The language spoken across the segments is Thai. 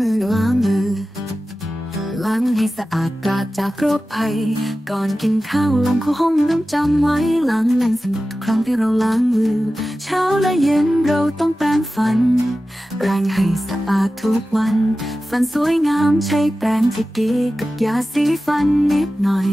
มือล้างมือล้างให้สะอาดปราศจากโรคภัยก่อนกินข้าวล้างข้อห้องน้ำจำไว้ล้างแรงสมุดครั้งที่เราล้างมือ เช้าและเย็นเราต้องแปรงฟันแปรงให้สะอาดทุกวัน ฟันสวยงามใช้แปรงที่กีกับยาสีฟันนิดหน่อย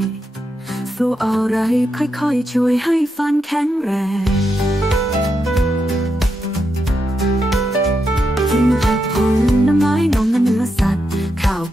สู้อะไรค่อยๆ ช่วยให้ฟันแข็งแรง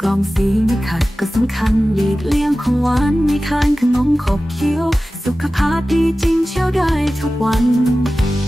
กล่องสีไม่ขัดก็สำคัญหลีกเลี่ยงของหวานมีคานขนมขบเคี้ยว สุขภาพดีจริงเชี่ยวได้ทุกวัน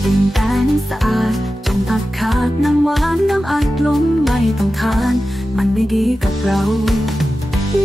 กินแต่น้ำสะอาดจงตัดขาดน้ำหวานน้ำอัดลมไม่ต้องทาน มันไม่ดีกับเรา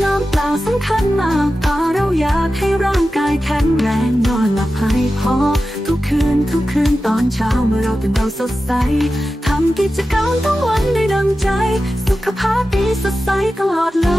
น้ำเปล่าสำคัญมากพอเราอยากให้ร่างกายแข็งแรง คืนทุกคืนตอนเช้าเมื่อเราตื่นเราสดใสทำกิจกรรมทั้งวันได้ดังใจ สุขภาพดีสดใสตลอดเล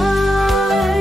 ย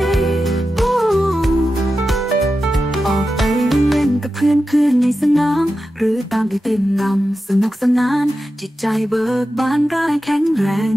ออกไปเล่นกับเพื่อนเพื่อนในสนาม หรือตามที่เต้นรำสนุกสนาน จิตใจเบิกบานร่ายแข็งแรง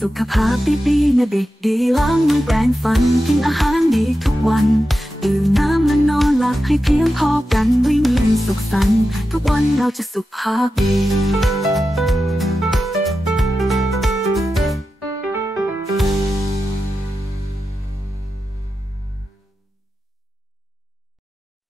สุขภาพดีๆนะเด็กดีล้างมือแปรงฟันกินอาหารดีทุกวันดื่ม ให้เพียงพอกันวิ่งเล่นสุขสันต์ทุกวันเราจะสุขภาพดี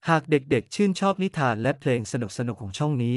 หากเด็กๆ ชื่นชอบนิทานและเพลงสนุกๆ ของช่องนี้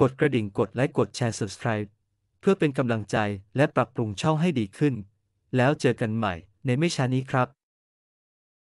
กดกระดิ่งกดไลค์กดแชร์ Subscribe เพื่อเป็นกำลังใจและปรับปรุงช่องให้ดีขึ้น แล้วเจอกันใหม่ในไม่ช้านี้ครับ